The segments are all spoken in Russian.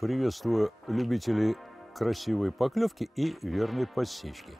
Приветствую любителей красивой поклевки и верной подсечки.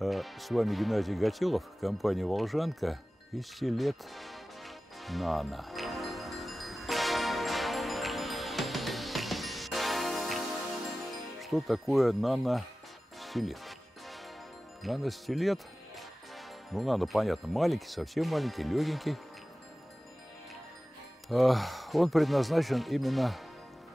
А, С вами Геннадий Гатилов, компания «Волжанка» и стилет «Нано». Что такое нано-стилет? Нано-стилет, ну, нано, понятно, маленький, совсем маленький, легенький. А, Он предназначен именно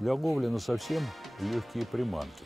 для ловли на совсем легкие приманки.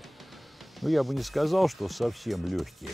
Ну, я бы не сказал, что совсем легкие.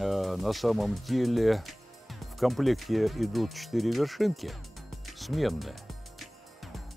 А, На самом деле в комплекте идут четыре вершинки, сменные,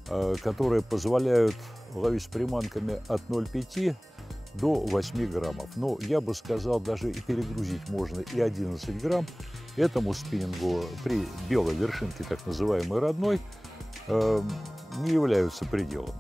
а, которые позволяют ловить с приманками от 0,5 до 8 граммов. Ну, я бы сказал, даже и перегрузить можно и 11 грамм. Этому спиннингу при белой вершинке, так называемой родной, э, не являются пределом.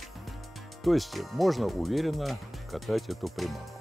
То есть можно уверенно катать эту приманку.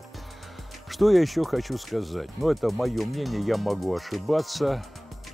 Что я еще хочу сказать? Ну, это мое мнение, я могу ошибаться,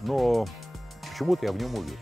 но почему-то я в нем уверен.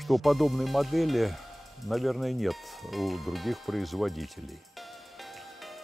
Что подобной модели, наверное, нет у других производителей.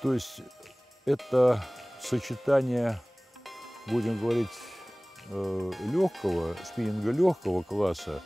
То есть это сочетание, будем говорить, э, легкого, спиннинга легкого класса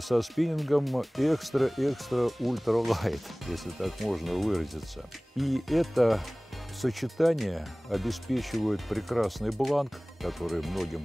со спиннингом экстра-экстра-ультра-лайт, если так можно выразиться. И это сочетание обеспечивает прекрасный бланк, который многим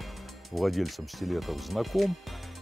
владельцам стилетов знаком,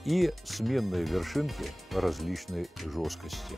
и сменные вершинки различной жесткости.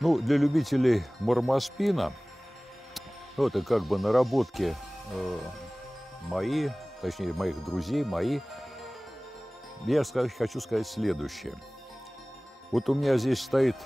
Ну, для любителей мармоспина, ну, это как бы наработки э, мои, точнее, моих друзей, мои. Я ска- хочу сказать следующее. Вот у меня здесь стоит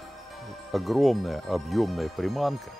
огромная объемная приманка.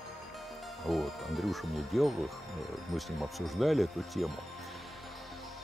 Вот, Андрюша мне делал их, э, мы с ним обсуждали эту тему.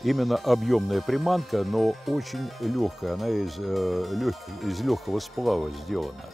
Именно объемная приманка, но очень легкая, она из, э, легких- из легкого сплава сделана.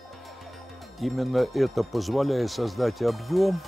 Именно это позволяет создать объем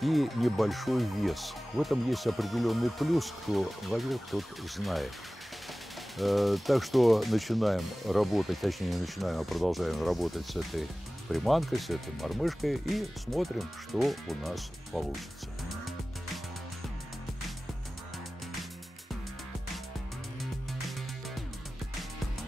и небольшой вес. В этом есть определенный плюс, кто ловил, тот знает. Э, Так что начинаем работать, точнее не начинаем, а продолжаем работать с этой приманкой, с этой мормышкой и смотрим, что у нас получится.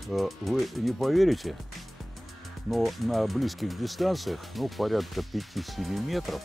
Э, Вы не поверите, но на близких дистанциях, ну, порядка 5-7 метров,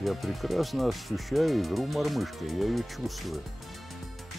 я прекрасно ощущаю игру мормышки, я ее чувствую.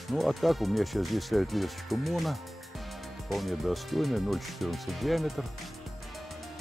Ну, а так у меня сейчас здесь стоит лесочка Мона, вполне достойная, 0,14 диаметр.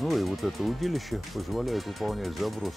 Ну и вот это удилище позволяет выполнять заброс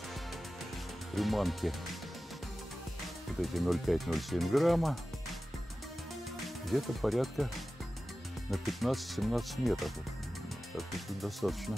приманки вот эти 0,5-0,7 грамма, где-то порядка на 15-17 метров. Так это достаточно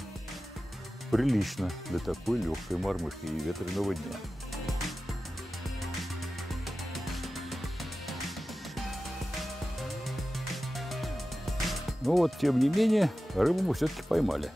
прилично для такой легкой мормышки и ветреного дня. Ну вот, тем не менее, рыбу мы все-таки поймали.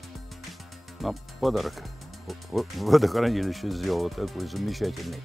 Нам подарок водохранилище сделало такой замечательный.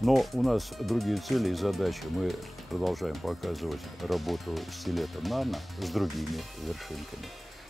Но у нас другие цели и задачи. Мы продолжаем показывать работу стилета «Нано» с другими вершинками.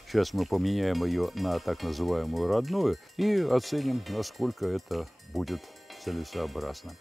Сейчас мы поменяем ее на так называемую родную и оценим, насколько это будет целесообразно.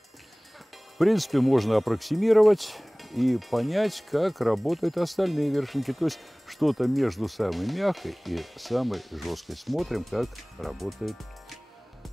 В принципе, можно аппроксимировать и понять, как работают остальные вершинки. То есть что-то между самой мягкой и самой жесткой. Смотрим, как работает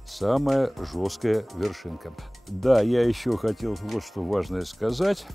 самая жесткая вершинка. Да, я еще хотел вот что важное сказать.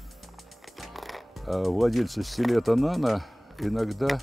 А, Владельцы стилета «Нано» иногда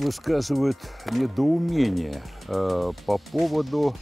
высказывают недоумение э, по поводу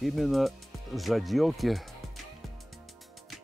именно заделки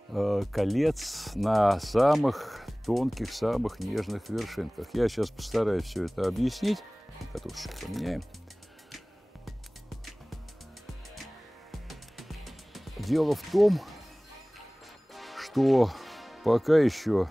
э, колец на самых тонких, самых нежных вершинках. Я сейчас постараюсь все это объяснить. Катушечку поменяем. Дело в том, что пока еще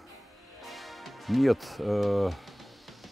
нет э,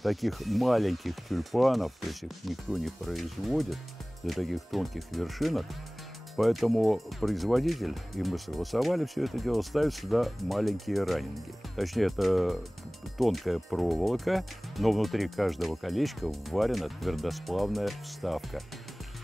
таких маленьких тюльпанов, то есть их никто не производит для таких тонких вершинок. Поэтому производитель, и мы согласовали все это дело, ставит сюда маленькие раннинги. Точнее, это тонкая проволока, но внутри каждого колечка вварена твердосплавная вставка,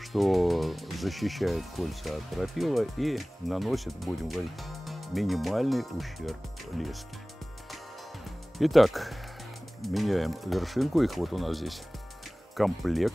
что защищает кольца от тропила и наносит, будем говорить, минимальный ущерб леске. Итак, меняем вершинку, их вот у нас здесь комплект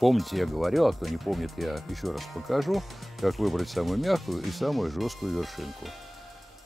Помните, я говорил, а кто не помнит, я еще раз покажу, как выбрать самую мягкую и самую жесткую вершинку.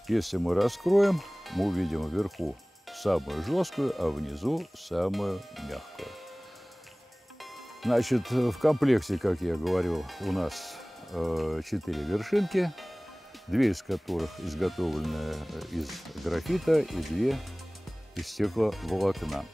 Если мы раскроем, мы увидим вверху самую жесткую, а внизу самую мягкую. Значит, в комплекте, как я говорил, у нас э, четыре вершинки, две из которых изготовлены из графита и две из стекловолокна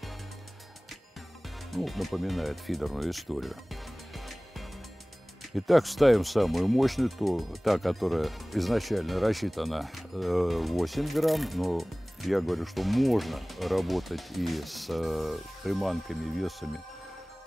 ну, напоминает фидерную историю. Итак, ставим самую мощную, ту, та, которая изначально рассчитана 8 э, грамм, но я говорю, что можно работать и с э, приманками весами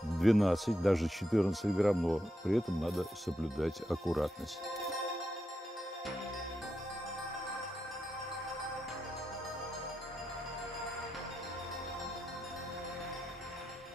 12, даже 14 грамм, но при этом надо соблюдать аккуратность.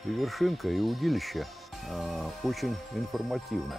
И вершинка, и удилище э, очень информативно.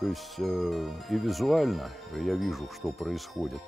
То есть э, и визуально я вижу, что происходит,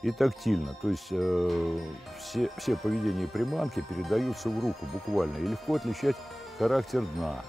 и тактильно. То есть э, все, все поведения приманки передаются в руку буквально. И легко отличать характер дна.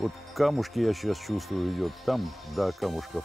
Вот камушки я сейчас чувствую идет. Там до камушков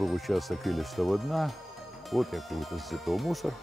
был участок илистого дна. Вот я какой-то засыпал мусор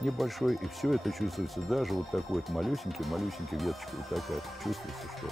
небольшой, и все это чувствуется, даже вот такой вот малюсенький, малюсенький веточка, вот такая, чувствуется, что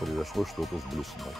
произошло что-то с блесной.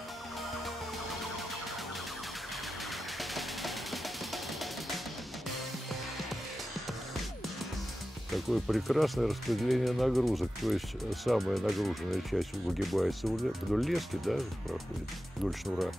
Такое прекрасное распределение нагрузок, то есть самая нагруженная часть выгибается вдоль лески, да, проходит вдоль шнура.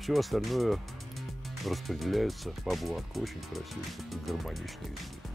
Все остальное распределяется по блатку. Очень красивый, гармоничный изгиб.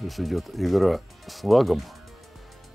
Здесь идет игра с лагом.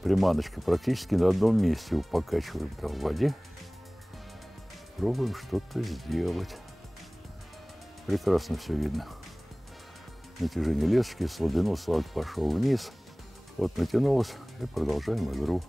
Приманочка практически на одном месте. Покачиваем там в воде. Пробуем что-то сделать. Прекрасно все видно. Натяжение лесочки, слабину, слаг пошел вниз. Вот натянулось и продолжаем игру.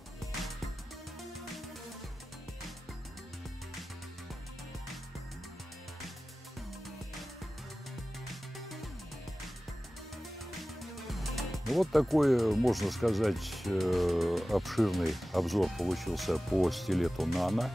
Вот такой, можно сказать, э, обширный обзор получился по стилету Нано.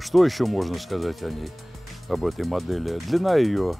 Что еще можно сказать о ней, об этой модели? Длина ее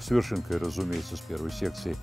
с вершинкой, разумеется, с первой секции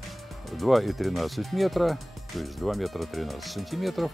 2,13 метра, то есть 2 метра 13 сантиметров.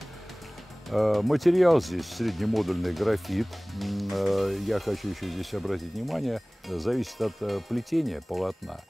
Э, материал здесь среднемодульный графит. Э, я хочу еще здесь обратить внимание, зависит от плетения полотна.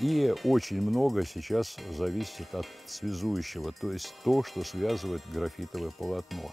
И очень много сейчас зависит от связующего, то есть то, что связывает графитовое полотно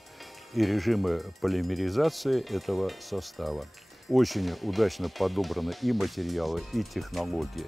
и режимы полимеризации этого состава. Очень удачно подобраны и материалы, и технологии.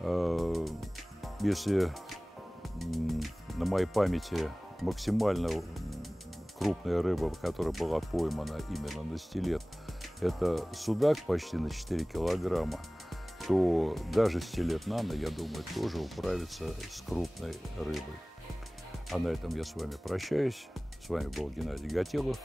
Э, если на моей памяти максимально крупная рыба, которая была поймана именно на стилет, это судак почти на 4 килограмма то даже стилет нано, я думаю, тоже управится с крупной рыбой. А на этом я с вами прощаюсь. С вами был Геннадий Готелов,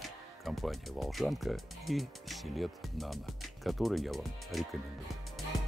компания «Волжанка» и стилет нано, который я вам рекомендую.